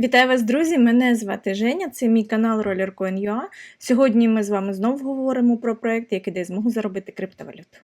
Вітаю вас, друзі! Мене звати Женя, це мій канал RollerCoin.ua. Сьогодні ми з вами знову говоримо про проект, який дає змогу заробити криптовалюту.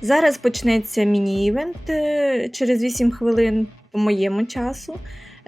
Зараз почнеться міні-івент е, через 8 хвилин по моєму часу.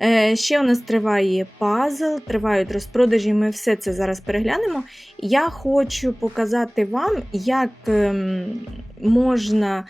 Е, Ще у нас триває пазл, тривають розпродажі, ми все це зараз переглянемо. Я хочу показати вам, як ем, можна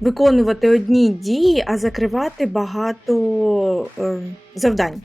виконувати одні дії, а закривати багато е, завдань.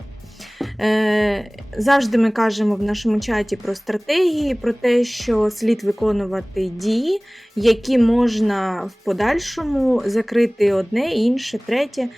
Е, Завжди ми кажемо в нашому чаті про стратегії, про те, що слід виконувати дії, які можна в подальшому закрити одне, інше, третє.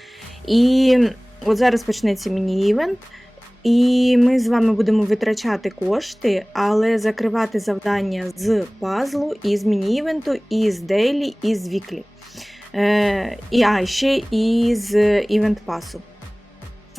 І от зараз почнеться міні-івент. І ми з вами будемо витрачати кошти, але закривати завдання з пазлу, із міні-івенту, із дейлі, і з віклі. Е, і а, ще і з івент пасу.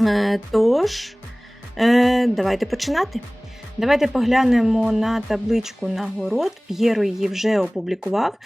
Е, тож, е, давайте починати. Давайте поглянемо на табличку нагород. П'єро її вже опублікував.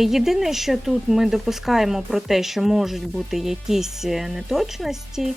Єдине, що тут ми допускаємо про те, що можуть бути якісь неточності,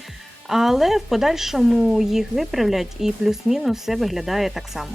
але в подальшому їх виправлять і плюс-мінус все виглядає так само.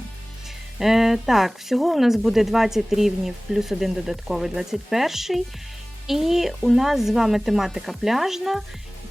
Так, всього у нас буде 20 рівнів, плюс один додатковий 21. І у нас з вами тематика пляжна.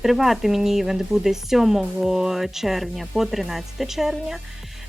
Тривати міні-івент буде з 7 червня по 13 червня.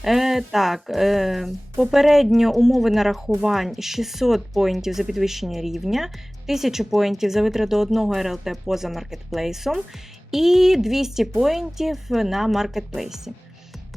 Е, Так, е, попередньо умови нарахувань 600 поінтів за підвищення рівня, 1000 поінтів за витрату одного РЛТ поза маркетплейсом і 200 поінтів на маркетплейсі.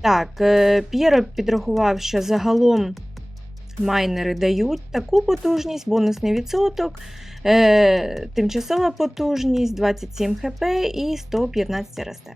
Так, е, П'єро підрахував, що загалом майнери дають таку потужність, бонусний відсоток, е, тимчасова потужність 27 хп і 115 РСТ.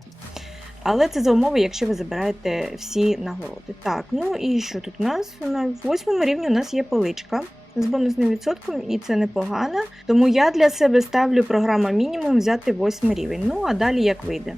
Але це за умови, якщо ви забираєте всі нагороди. Так, ну і що тут у нас? На восьмому рівні у нас є поличка з бонусним відсотком, і це непогано. Тому я для себе ставлю програма мінімум взяти восьмий рівень. Ну, а далі як вийде.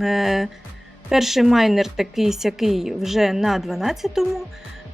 Е, Перший майнер такий сякий вже на 12-му.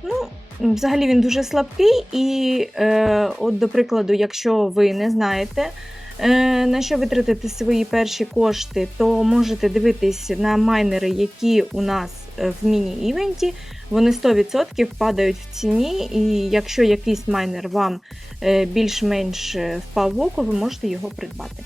Ну, Взагалі він дуже слабкий, і, е, от, до прикладу, якщо ви не знаєте, е, на що витратити свої перші кошти, то можете дивитись на майнери, які у нас е, в міні-івенті. Вони 100% падають в ціні, і якщо якийсь майнер вам е, більш-менш е, впав в око, ви можете його придбати.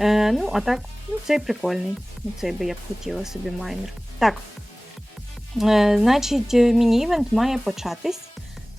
Е, Ну, а так, ну, цей прикольний. Цей би я б хотіла собі майнер. Так. Е, Значить, міні-івент має початись.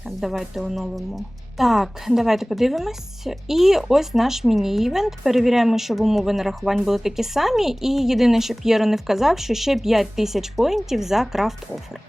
Так, давайте оновимо. Так, давайте подивимось. І ось наш міні-івент. Перевіряємо, щоб умови нарахувань були такі самі. І єдине, що П'єро не вказав, що ще 5000 поінтів за крафт офер.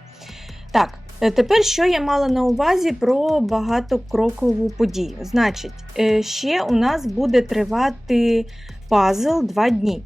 Так, е, тепер що я мала на увазі про багатокрокову подію. Значить, е, ще у нас буде тривати пазл 2 дні.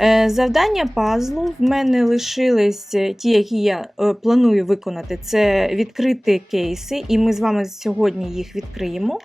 Е, Завдання пазлу в мене лишились ті, які я е, планую виконати, це відкрити кейси, і ми з вами сьогодні їх відкриємо.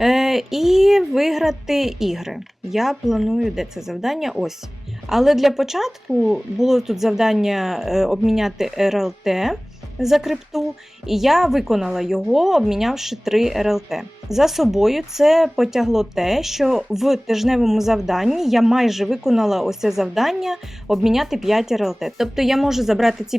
Е, І виграти ігри. Я планую, де це завдання? Ось. Але для початку було тут завдання е, обміняти РЛТ за крипту, і я виконала його, обмінявши 3 РЛТ. За собою це потягло те, що в тижневому завданні я майже виконала ось це завдання обміняти 5 РЛТ. Тобто я можу забрати ці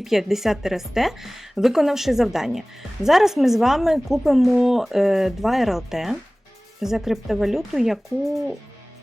50 РСТ, виконавши завдання. Зараз ми з вами купимо е, 2 РЛТ за криптовалюту, яку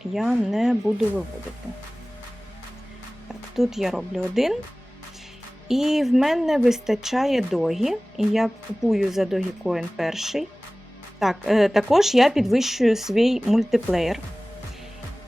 я не буду виводити. Так, Тут я роблю один. І в мене вистачає догі, і я купую за Dogecoin перший. Так, е, Також я підвищую свій мультиплеєр.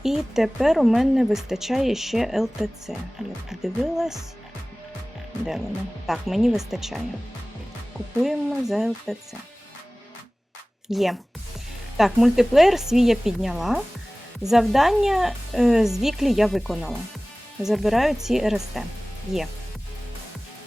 І тепер у мене вистачає ще LTC. Я подивилась. Де воно? Так, мені вистачає. Купуємо за LTC. Є. Так, мультиплеєр свій я підняла. Завдання е, з віклі я виконала. Забираю ці РСТ. Є.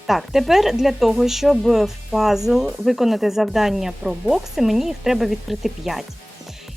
Так, тепер для того, щоб в пазл виконати завдання про бокси, мені їх треба відкрити 5.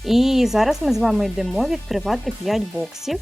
І зараз ми з вами йдемо відкривати 5 боксів.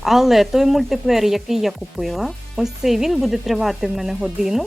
Але той мультиплеєр, який я купила, ось цей він буде тривати в мене годину.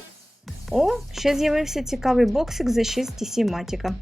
О, ще з'явився цікавий боксик за 6,7 матіка.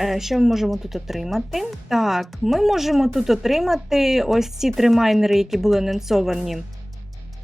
Е, Що ми можемо тут отримати? Так, ми можемо тут отримати ось ці три майнери, які були анонсовані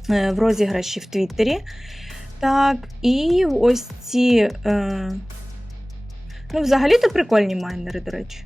е, в розіграші в Твіттері. Так, і ось ці. Е... Ну, взагалі-то прикольні майнери, до речі.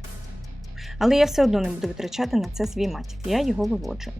Але я все одно не буду витрачати на це свій матік, я його виводжу.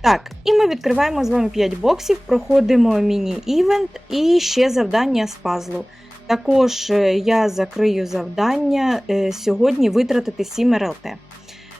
Так, і ми відкриваємо з вами 5 боксів, проходимо міні-івент і ще завдання з пазлу. Також е, я закрию завдання е, сьогодні витратити 7 РЛТ.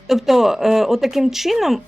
Тобто, е, отаким чином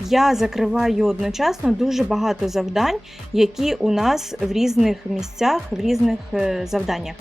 я закриваю одночасно дуже багато завдань, які у нас в різних місцях, в різних е, завданнях.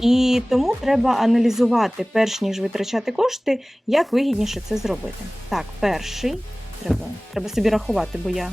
І тому треба аналізувати, перш ніж витрачати кошти, як вигідніше це зробити. Так, перший. Треба, треба собі рахувати, бо я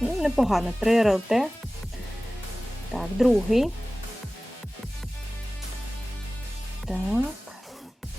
ну, непогано. 3 РЛТ. Так, другий. Так.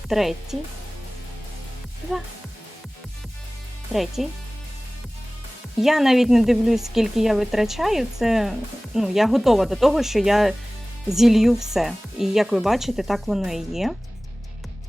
Третій. Два. Третій. Я навіть не дивлюсь, скільки я витрачаю. Це, ну, я готова до того, що я зілью все. І як ви бачите, так воно і є.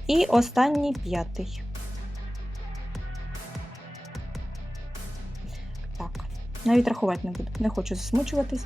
І останній п'ятий. Так, навіть рахувати не буду, не хочу засмучуватись.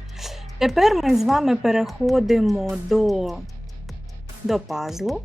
Тепер ми з вами переходимо до, до пазлу.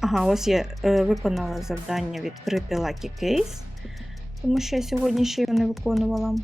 Ага, ось я е, виконала завдання відкрити Lucky Case, тому що я сьогодні ще його не виконувала.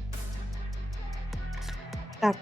Так.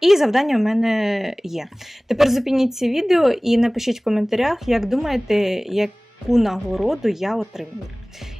І завдання в мене є. Тепер зупиніть це відео і напишіть в коментарях, як думаєте, яку нагороду я отримую.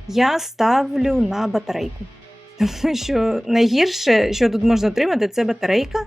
Я ставлю на батарейку. Тому що найгірше, що тут можна отримати, це батарейка.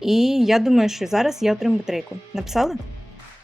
І я думаю, що зараз я отримаю батарейку. Написали?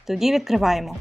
Тоді відкриваємо.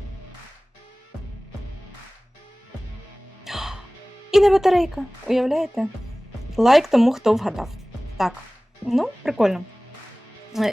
Не батарейка, уявляєте? Лайк тому, хто вгадав. Так, ну, прикольно.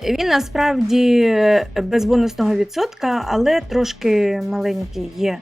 Він насправді без бонусного відсотка, але трошки маленький є.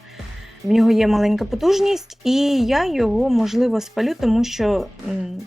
В нього є маленька потужність, і я його, можливо, спалю, тому що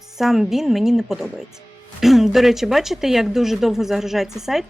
сам він мені не подобається. До речі, бачите, як дуже довго загружається сайт.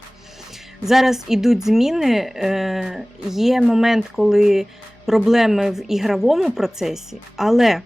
Зараз ідуть зміни. Е, Є момент, коли проблеми в ігровому процесі, але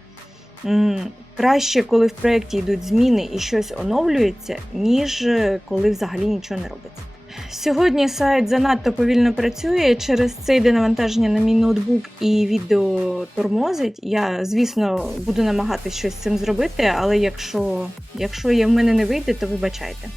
краще, коли в проєкті йдуть зміни і щось оновлюється, ніж е, коли взагалі нічого не робиться. Сьогодні сайт занадто повільно працює. Через це йде навантаження на мій ноутбук і відео тормозить. Я, звісно, буду намагатися щось з цим зробити, але якщо якщо є в мене не вийде, то вибачайте.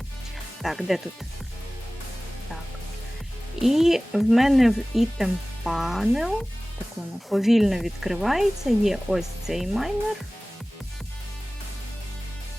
Так, де тут? Так. І в мене в Item Panel, так воно повільно відкривається, є ось цей майнер.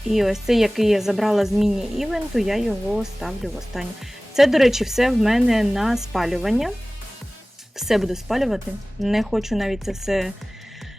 І ось цей, який я забрала з міні-івенту, я його ставлю в останнє. Це, до речі, все в мене на спалювання. Все буду спалювати. Не хочу навіть це все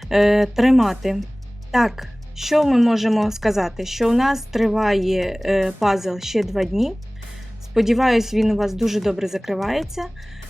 е, тримати. Так, що ми можемо сказати? Що у нас триває е, пазл ще 2 дні. Сподіваюсь, він у вас дуже добре закривається.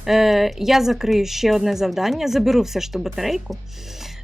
Е, Я закрию ще одне завдання, заберу все ж ту батарейку.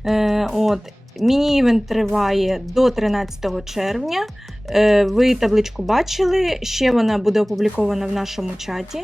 Е, от. Міні-івент триває до 13 червня. Е, Ви табличку бачили, ще вона буде опублікована в нашому чаті.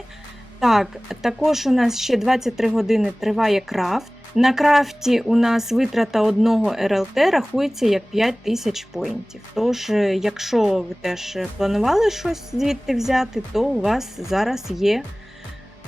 Так, також у нас ще 23 години триває крафт. На крафті у нас витрата одного РЛТ рахується як 5000 поінтів. Тож, е, якщо ви теж планували щось звідти взяти, то у вас зараз є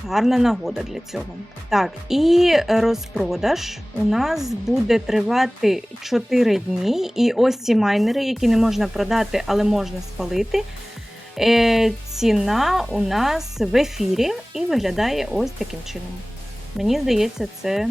гарна нагода для цього. Так, і розпродаж у нас буде тривати 4 дні. І ось ці майнери, які не можна продати, але можна спалити. Е, Ціна у нас в ефірі і виглядає ось таким чином. Мені здається, це,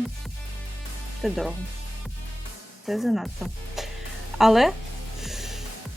це дорого. Це занадто. Але,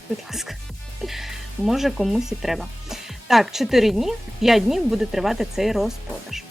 будь ласка, може комусь і треба. Так, 4 дні, 5 днів буде тривати цей розпродаж.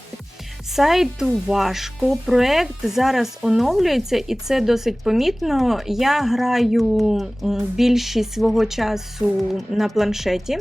Сайту важко, проект зараз оновлюється, і це досить помітно. Я граю більшість свого часу на планшеті,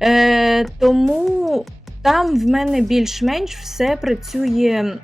е, тому там в мене більш-менш все працює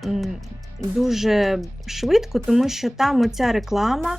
дуже швидко, тому що там оця реклама,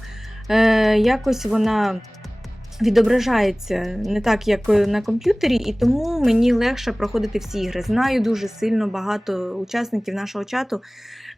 е, якось вона відображається не так, як на комп'ютері, і тому мені легше проходити всі ігри. Знаю дуже сильно багато учасників нашого чату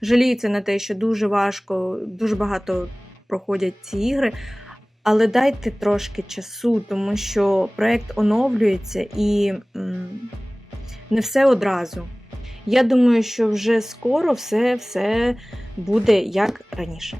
жаліються на те, що дуже важко, дуже багато проходять ці ігри. Але дайте трошки часу, тому що проект оновлюється і не все одразу. Я думаю, що вже скоро все, все буде як раніше.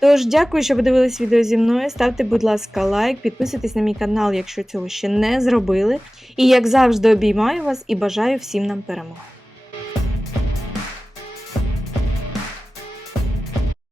Тож, дякую, що подивились відео зі мною. Ставте, будь ласка, лайк, підписуйтесь на мій канал, якщо цього ще не зробили. І як завжди, обіймаю вас і бажаю всім нам перемог.